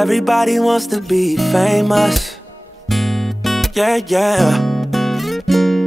Everybody wants to be famous. Yeah, yeah.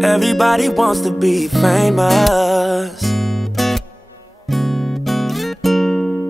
Everybody wants to be famous.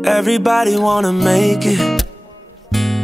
Everybody wanna make it.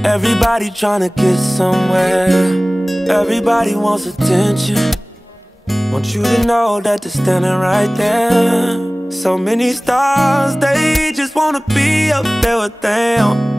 Everybody trying to get somewhere. Everybody wants attention. Want you to know that they're standing right there. So many stars, they just wanna be up there with them.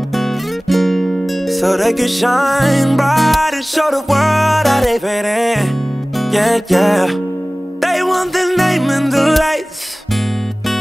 So they can shine bright and show the world how they fit in. Yeah, yeah. They want the name and the lights.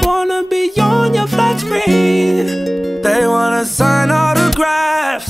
Wanna be on your flat screen. They wanna sign autographs.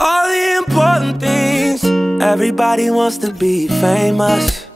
All the important things. Everybody wants to be famous.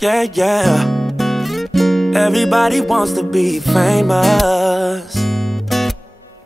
Yeah, yeah. Everybody wants to be famous.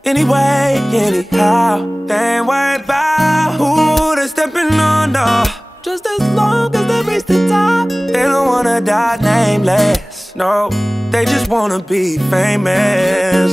Anyway, anyhow, they ain't worried about who they're stepping on, no. Just as long as they reach the top, they don't wanna die nameless. No, they just wanna be famous.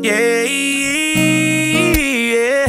Yeah, yeah,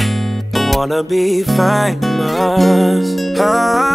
They wanna be famous. Oh,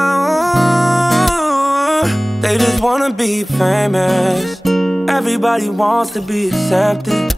they just wanna be famous. Everybody wants to be accepted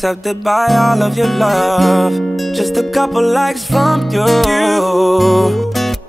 accepted by all of your love. Just a couple likes from you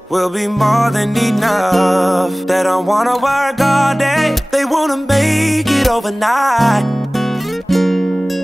will be more than enough. They don't wanna work all day, they wanna make it overnight.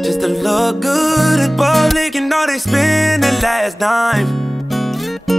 Just to look good in public and know they spend the last dime.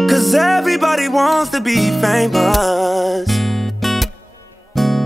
Cause everybody wants to be famous.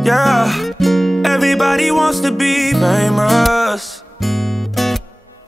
Yeah, everybody wants to be famous.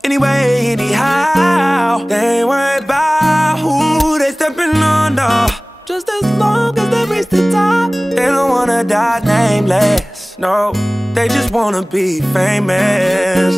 Anyway, anyhow, they ain't worried about who they stepping on, no. Just as long as they reach the top, they don't wanna die nameless. No, they just wanna be famous.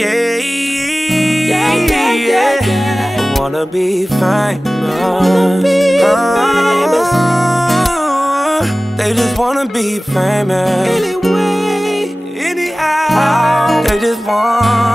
Yeah, yeah, yeah, yeah. yeah. Wanna be famous. Wanna be famous. Oh, they just wanna be famous. Anyway, anyhow, they just wanna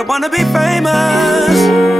Still wanna be famous.